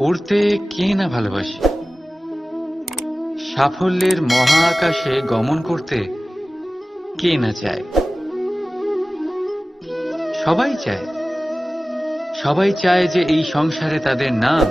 উড়তে কে না ভালোবাসে? সাফল্যের মহা আকাশে গমন করতে কে না চায়? সবাই চায়। সবাই চায় যে এই সংসারে তাদের নাম,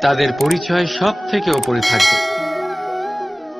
তাদের পরিচয় সব থেকে ওপরে থাকবে,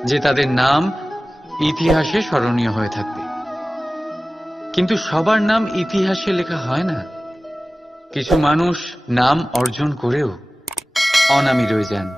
যে তাদের নাম ইতিহাসে স্মরণীয় হয়ে থাকবে। কিন্তু সবার নাম ইতিহাসে লেখা হয় না। কিছু মানুষ নাম অর্জন করেও অনামী রয়ে যান।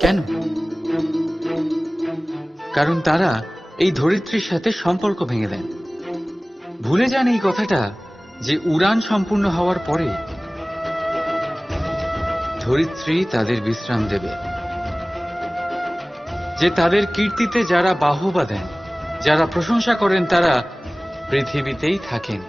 কেন? কারণ তারা এই ধরিত্রীর সাথে সম্পর্ক ভেঙে দেন। ভুলে যান এই কথাটা যে উড়ান সম্পূর্ণ হওয়ার পরে ধরিত্রী তাদের বিশ্রাম দেবে। যে তাদের কীর্তিতে যারা বাহবা দেন, যারা প্রশংসা করেন, তারা পৃথিবীতেই থাকেন।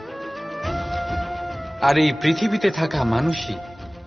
আর এই পৃথিবীতে থাকা মানুষই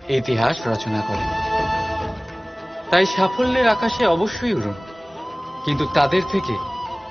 ইতিহাস রচনা করেন তাই সাফল্যের আকাশে অবশ্যই উড়ুন। কিন্তু তাদের থেকে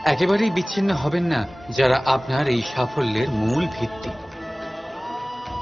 একেবারেই বিচ্ছিন্ন হবেন না যারা আপনার এই সাফল্যের মূল ভিত্তি।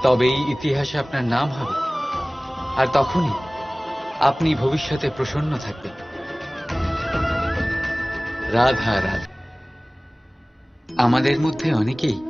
তবেই ইতিহাসে আপনার নাম হবে। আর তখনই আপনি ভবিষ্যতে প্রসন্ন থাকবেন। রাধা রাধা। আমাদের মধ্যে অনেকেই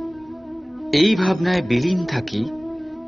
এই ভাবনায় বিলীন থাকি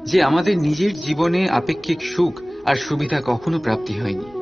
যে আমাদের নিজের জীবনে আপেক্ষিক সুখ আর সুবিধা কখনো প্রাপ্তি হয়নি।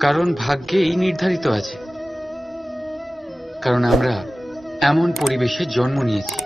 কারণ ভাগ্যেই নির্ধারিত আছে। কারণ আমরা এমন পরিবেশে জন্ম নিয়েছি।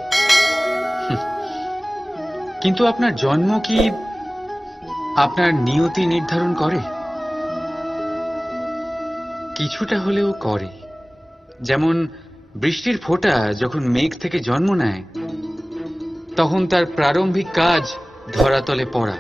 কিন্তু আপনার জন্ম কি আপনার নিয়তি নির্ধারণ করে? কিছুটা হলেও করে। যেমন বৃষ্টির ফোঁটা যখন মেঘ থেকে জন্ম নেয় তখন তার প্রারম্ভিক কাজ ধরাতলে পড়া।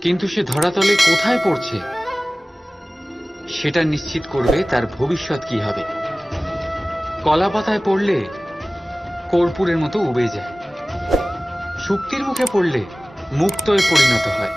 কিন্তু সে ধরাতলে কোথায় পড়ছে? সেটা নিশ্চিত করবে তার ভবিষ্যৎ কি হবে। কলা পাতায় পড়লে কর্পূরের মতো উবে যায়। শুক্তির মুখে পড়লে মুক্তয় পরিণত হয়।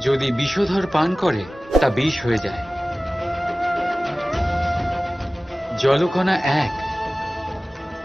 যদি বিষধর পান করে, তা বিষ হয়ে যায়। জলকণা এক,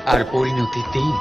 আর পরিণতি তিন।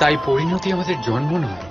তাই পরিণতি আমাদের জন্ম নয়,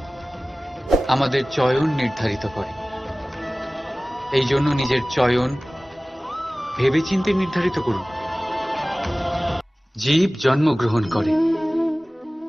আমাদের চয়ন নির্ধারিত করে। এই জন্য নিজের চয়ন ভেবেচিন্তে নির্ধারিত করুন। জীব জন্মগ্রহণ করে,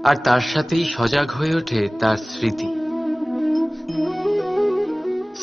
আর তার সাথেই সজাগ হয়ে ওঠে তার স্মৃতি।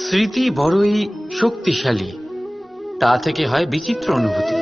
স্মৃতি বড়ই শক্তিশালী, তা থেকে হয় বিচিত্র অনুভূতি।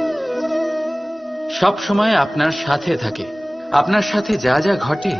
সব সময় আপনার সাথে থাকে, আপনার সাথে যা যা ঘটে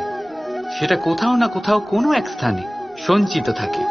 সেটা কোথাও না কোথাও কোনো এক স্থানে সঞ্চিত থাকে।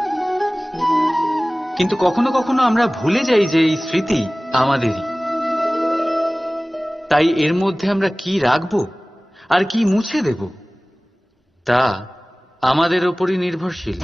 কিন্তু কখনো কখনো আমরা ভুলে যাই যে এই স্মৃতি আমাদেরই। তাই এর মধ্যে আমরা কি রাখব? আর কি মুছে দেব? তা আমাদের ওপরই নির্ভরশীল।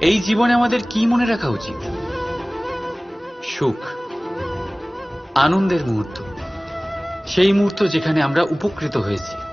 এই জীবনে আমাদের কি মনে রাখা উচিত? সুখ। আনন্দের মুহূর্ত। সেই মুহূর্ত যেখানে আমরা উপকৃত হয়েছি।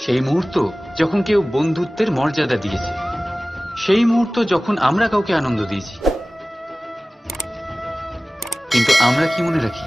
সেই মুহূর্ত যখন কেউ বন্ধুত্বের মর্যাদা দিয়েছে। সেই মুহূর্ত যখন আমরা কাউকে আনন্দ দিয়েছি। কিন্তু আমরা কি মনে রাখি?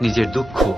নিজের দুঃখ,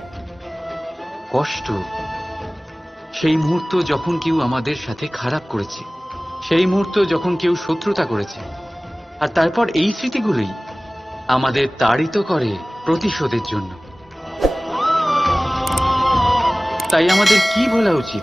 কষ্ট, সেই মুহূর্ত যখন কেউ আমাদের সাথে খারাপ করেছে, সেই মুহূর্ত যখন কেউ শত্রুতা করেছে, আর তারপর এই স্মৃতিগুলোই আমাদের তাড়িত করে প্রতিশোধের জন্য। তাই আমাদের কি বলা উচিত?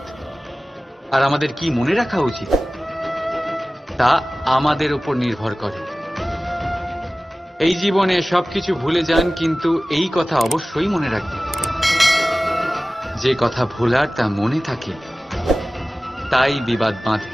আর আমাদের কি মনে রাখা উচিত? তা আমাদের উপর নির্ভর করে। এই জীবনে সবকিছু ভুলে যান, কিন্তু এই কথা অবশ্যই মনে রাখবেন। যে কথা ভোলার তা মনে থাকে, তাই বিবাদ বাঁধে।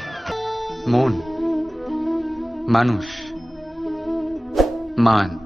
মন, মানুষ, মান।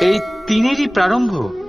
এই তিনেরই প্রারম্ভ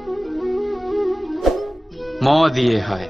ম দিয়ে হয়।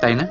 তাই না?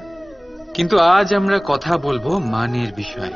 কিন্তু আজ আমরা কথা বলব মানের বিষয়ে।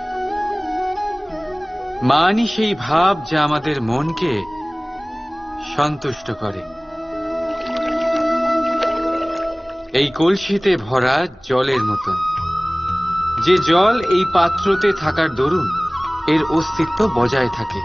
মানই সেই ভাব যা আমাদের মনকে সন্তুষ্ট করে। এই কলসিতে ভরা জলের মতন। যে জল এই পাত্রতে থাকার দরুন, এর অস্তিত্ব বজায় থাকে।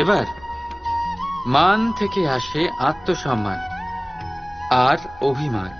এবার মান থেকে আসে আত্মসম্মান। আর অভিমান।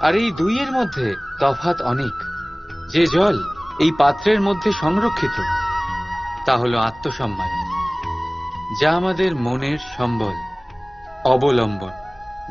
আর এই দুইয়ের মধ্যে তফাত অনেক। যে জল এই পাত্রের মধ্যে সংরক্ষিত, তা হলো আত্মসম্মান, যা আমাদের মনের সম্বল, অবলম্বন,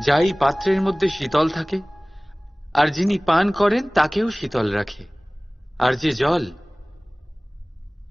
যা এই পাত্রের মধ্যে শীতল থাকে, আর যিনি পান করেন তাকেও শীতল রাখে। আর যে জল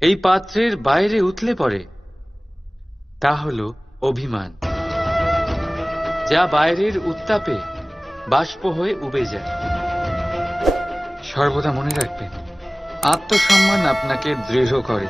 এই পাত্রের বাইরে উতলে পড়ে, তা হল অভিমান। যা বাইরের উত্তাপে বাষ্প হয়ে উবে যায়। সর্বদা মনে রাখবেন, আত্মসম্মান আপনাকে দৃঢ় করে,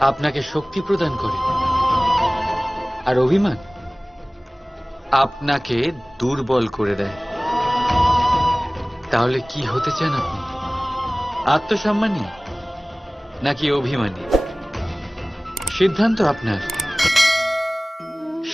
আপনাকে শক্তি প্রদান করে, আর অভিমান আপনাকে দুর্বল করে দেয়। তাহলে কি হতে চান আপনি? আত্মসম্মানী নাকি অভিমানী? সিদ্ধান্ত আপনার।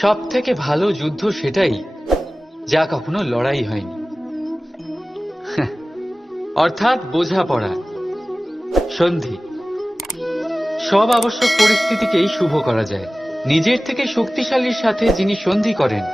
সব থেকে ভালো যুদ্ধ সেটাই যা কখনো লড়াই হয়নি। অর্থাৎ বোঝাপড়া। সন্ধি। সব আবশ্যক পরিস্থিতিকেই শুভ করা যায়। নিজের থেকে শক্তিশালীর সাথে যিনি সন্ধি করেন,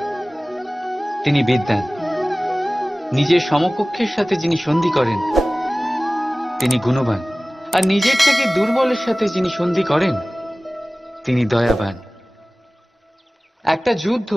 তিনি বিদ্যান। নিজের সমকক্ষের সাথে যিনি সন্ধি করেন, তিনি গুণবান। আর নিজের থেকে দুর্বলের সাথে যিনি সন্ধি করেন, তিনি দয়াবান। একটা যুদ্ধ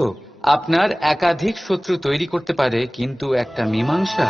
আপনার একাধিক শত্রু তৈরি করতে পারে, কিন্তু একটা মীমাংসা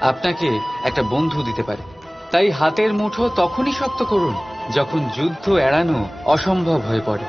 আপনাকে একটা বন্ধু দিতে পারে। তাই হাতের মুঠো তখনই শক্ত করুন যখন যুদ্ধ এড়ানো অসম্ভব হয়ে পড়ে।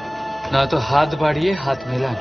নয়তো হাত বাড়িয়ে হাত মেলান।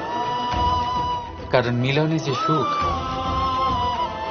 কারণ মিলনে যে সুখ,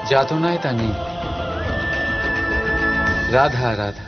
যাতনায় তা নেই। রাধা রাধা।